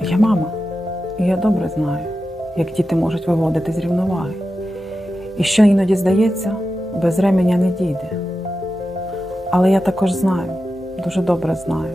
Я мама, і я добре знаю, як діти можуть виводити з рівноваги. І що іноді здається, без ременя не дійде. Але я також знаю, дуже добре знаю,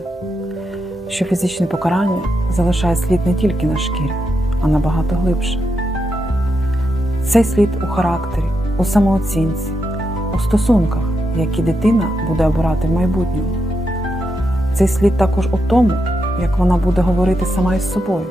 що фізичне покарання залишає слід не тільки на шкірі, а набагато глибше. Цей слід у характері, у самооцінці, у стосунках, які дитина буде обирати в майбутньому. Цей слід також у тому, як вона буде говорити сама із собою,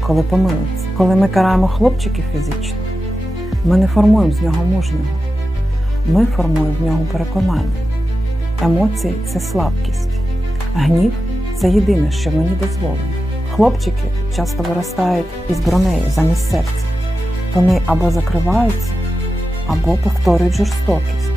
коли помилиться. Коли ми караємо хлопчиків фізично, ми не формуємо з нього мужнього, ми формуємо в нього переконання. Емоції це слабкість, гнів це єдине, що мені дозволено. Хлопчики часто виростають із бронею замість серця. Вони або закриваються, або повторюють жорстокість,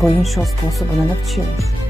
бо іншого способу не навчилися.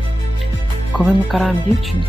Коли ми караємо дівчинку,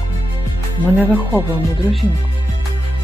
ми не виховуємо мудру жінку.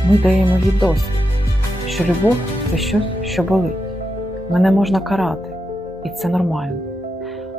Ми даємо їй досвід, що любов це щось, що болить. Мене можна карати, і це нормально.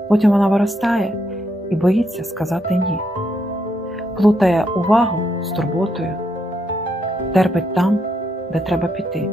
Потім вона виростає і боїться сказати ні, плутає увагу з турботою, терпить там, де треба піти.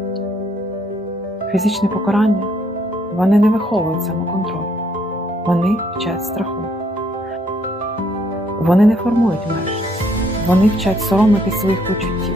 Фізичне покарання вони не виховують самоконтроль, вони вчать страху. Вони не формують меж, вони вчать соромити своїх почуттів.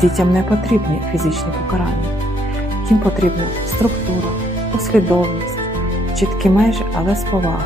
Дітям не потрібні фізичні покарання, їм потрібна структура, послідовність, чіткі межі, але з повагою.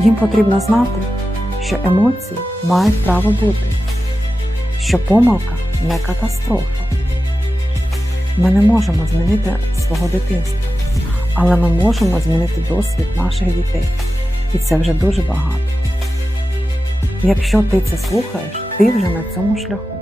Їм потрібно знати, що емоції мають право бути, що помилка не катастрофа. Ми не можемо змінити свого дитинства, але ми можемо змінити досвід наших дітей. І це вже дуже багато. Якщо ти це слухаєш, ти вже на цьому шляху.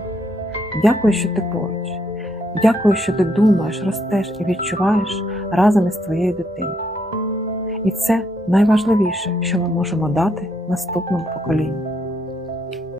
Дякую, що ти поруч. Дякую, що ти думаєш, ростеш і відчуваєш разом із твоєю дитиною. І це найважливіше, що ми можемо дати наступному поколінню.